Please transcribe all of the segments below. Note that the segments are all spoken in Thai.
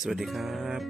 สวัสดีครับ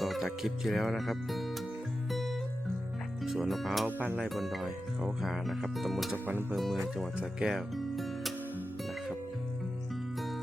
ต่อจากคลิปที่แล้วนะครับ สวนมะพร้าวบ้านไร่บนดอยเขาขานะครับตำบลสักวันอำเภอเมืองจังหวัดสระแก้วนะครับ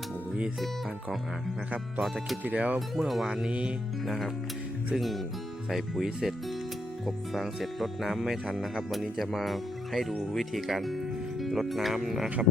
หมู่20บ้านกองอ่างนะครับ ต่อจากคลิปที่แล้วเมื่อวานนี้นะครับ ซึ่งใส่ปุ๋ยเสร็จกบฟางเสร็จรดน้ำไม่ทันนะครับ วันนี้จะมาให้ดูวิธีการรดน้ำนะครับ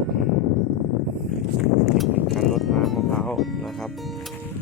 การรดน้ำมะพร้าวนะครับ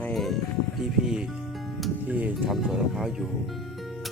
ให้พี่ๆที่ทำสวนมะพร้าวอยู่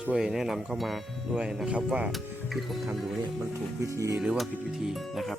ช่วยแนะนำเข้ามาด้วยนะครับ ว่าที่ผมทำอยู่เนี่ยมันถูกวิธีหรือว่าผิดวิธีนะครับ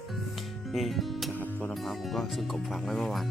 นี่นะครับต้นมะพร้าวผมก็ซึ่งกบฟางไว้เมื่อวาน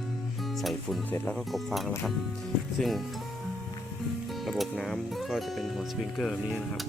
ใส่ฝุ่นเสร็จแล้วก็กบฟางนะครับ ซึ่งระบบน้ำก็จะเป็นหัวสปริงเกอร์แบบนี้นะครับ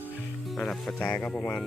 ระดับกระจายก็ประมาณ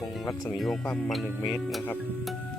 วงรัศมีวงกว้างประมาณ1เมตรนะครับนี่นะครับ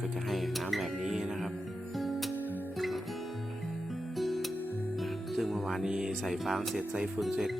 ก็จะให้น้ำแบบนี้นะครับ ซึ่งเมื่อวานนี้ใส่ฟางเสร็จใส่ฝุ่นเสร็จ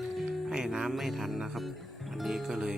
ให้น้ำไม่ทันนะครับวันนี้ก็เลย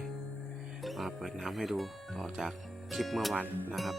มาเปิดน้ำให้ดูต่อจากคลิปเมื่อวานนะครับ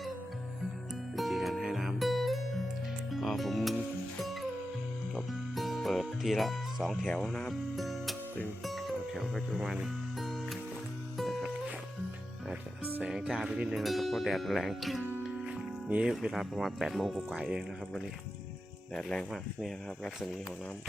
วิธีการให้น้ำก็ผมก็เปิดทีละสองแถวนะครับซึ่งสองแถวก็จะประมาณนี้นะครับอาจจะแสงจ้าไปนิดนึงนะครับเพราะแดดแรง นี้เวลาประมาณ8โมงกว่าๆเองนะครับวันนี้แดดแรงมากนี่นะครับ รัศมีของน้ำ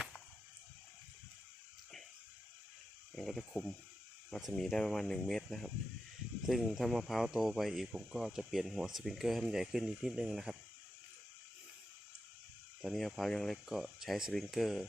มันก็จะคุมรัศมีได้ประมาณ 1 เมตรนะครับ ซึ่งถ้ามะพร้าวโตไปอีกผมก็จะเปลี่ยนหัวสปริงเกอร์ให้มันใหญ่ขึ้นอีกนิดนึงนะครับ ตอนนี้มะพร้าวยังเล็กก็ใช้สปริงเกอร์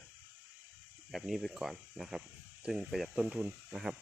แบบนี้ไปก่อนนะครับ ซึ่งประหยัดต้นทุนนะครับ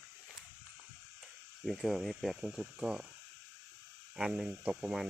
สปริงเกอร์แบบนี้ประหยัดต้นทุนก็อันหนึ่งตกประมาณ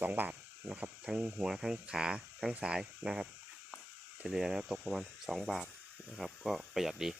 2 บาทนะครับ ทั้งหัวทั้งขาทั้งสายนะครับเฉลี่ยแล้วตกประมาณ 2 บาทนะครับ ก็ประหยัดดี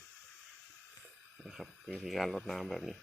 นะครับวิธีการลดน้ำแบบนี้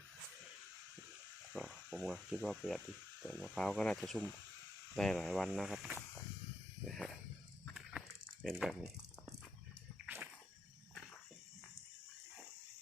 ก็ผมก็คิดว่าประหยัดดีแต่มะพร้าวก็น่าจะชุ่มได้หลายวันนะครับนะฮะเป็นแบบนี้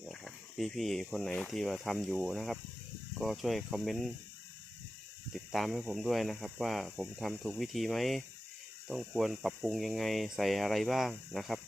นะครับพี่ๆคนไหนที่ว่าทำอยู่นะครับ ก็ช่วยคอมเมนต์ ติดตามให้ผมด้วยนะครับว่าผมทำถูกวิธีไหม ต้องควรปรับปรุงยังไงใส่อะไรบ้างนะครับ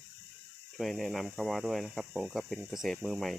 ช่วยแนะนำเข้ามาด้วยนะครับ ผมก็เป็นเกษตรมือใหม่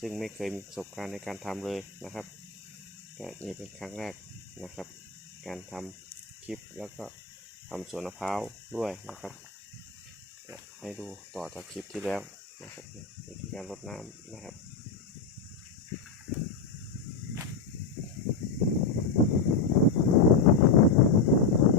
ซึ่งไม่เคยมีประสบการณ์ในการทำเลยนะครับก็นี่เป็นครั้งแรกนะครับ การทำคลิปแล้วก็ทำสวนมะพร้าวด้วยนะครับ ให้ดูต่อจากคลิปที่แล้วนะครับนี่วิธีการรดน้ำนะครับ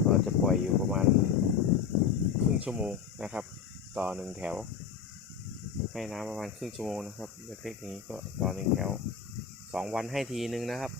ก็จะปล่อยอยู่ประมาณครึ่ง ชั่วโมงนะครับ ต่อหนึ่งแถว ให้น้ำประมาณครึ่งชั่วโมงนะครับเล็กๆอย่างนี้ก็ต่อหนึ่งแถวสองวันให้ทีหนึ่งนะครับ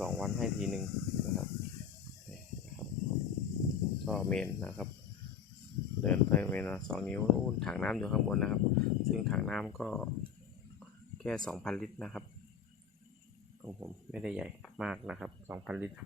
สองวันให้ทีหนึ่งนะครับนี่นะครับก็เมนนะครับ เดินไปเมนละสองนิ้วนู่นถังน้ำอยู่ข้างบนนะครับ ซึ่งถังน้ำก็แค่สองพันลิตรนะครับของผมไม่ได้ใหญ่มากนะครับสองพันลิตร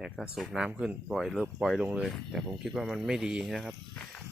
แต่ก็สูบน้ำขึ้นปล่อยเลิปล่อยลงเลย แต่ผมคิดว่ามันไม่ดีนะครับ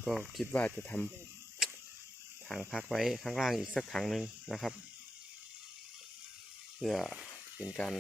ก็คิดว่าจะทำถังพักไว้ข้างล่างอีกสักถังหนึ่งนะครับ เพื่อเป็นการ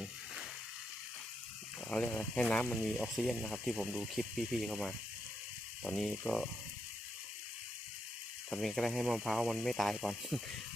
เขาเรียกอะไรให้น้ำมันมีออกซิเจนนะครับ ที่ผมดูคลิปพี่ๆเข้ามา ตอนนี้ก็ทำยังไงก็ได้ให้มะพร้าวมันไม่ตายก่อน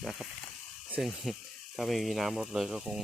นะครับ ซึ่งถ้าไม่มีน้ำลดเลยก็คง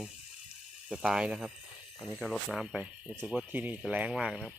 จะตายนะครับ ตอนนี้ก็ลดน้ำไปรู้สึกว่าที่นี่จะแรงมากนะครับ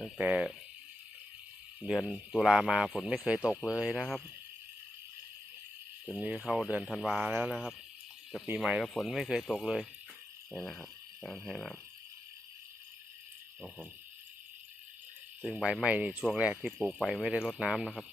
ตั้งแต่เดือนตุลามาฝนไม่เคยตกเลยนะครับจนนี้เข้าเดือนธันวาแล้วนะครับ จะปีใหม่แล้วฝนไม่เคยตกเลยนี่นะครับการให้น้ำของผมซึ่งใบไม้นี่ช่วงแรกที่ปลูกไปไม่ได้รดน้ำนะครับ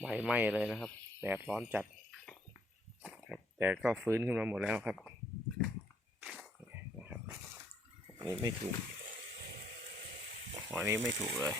ใบไม้เลยนะครับแดดร้อนจัด แต่ก็ฟื้นขึ้นมาหมดแล้วครับ นี้ไม่ถูกอันนี้ไม่ถูกเลย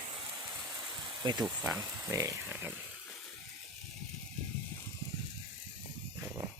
ไม่ถูกฝังนี่ครับ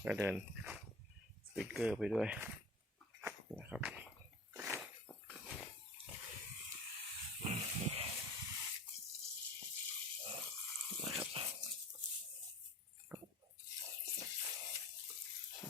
ก็เดินสติกเกอร์ไปด้วยนะครับ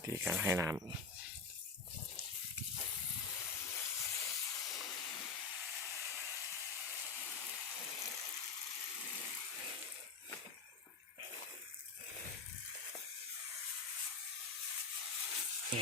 ที่การให้น้ำ ผม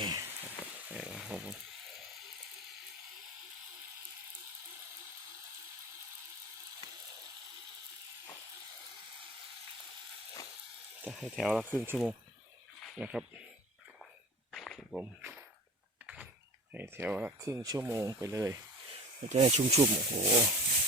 จะให้แถวละครึ่งชั่วโมงนะครับผมให้แถวละครึ่งชั่วโมงไปเลยมันจะได้ชุ่มๆโอ้โห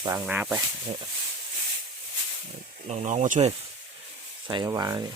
วางน้ำไปน้องๆมาช่วย ใส่วางนี่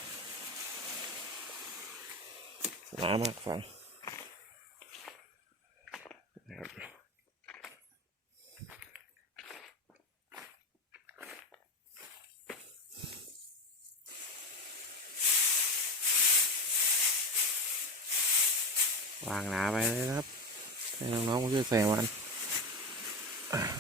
น้ำมากฟังนะครับ วางหนาไปเลยนะครับ ให้น้องๆมาช่วยใส่มัน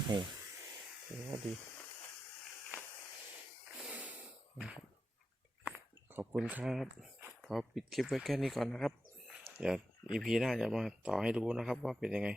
นี่ถือว่าดี ขอบคุณครับ ขอปิดคลิปไว้แค่นี้ก่อนนะครับ เดี๋ยว EP หน้าจะมาต่อให้ดูนะครับว่าเป็นยังไง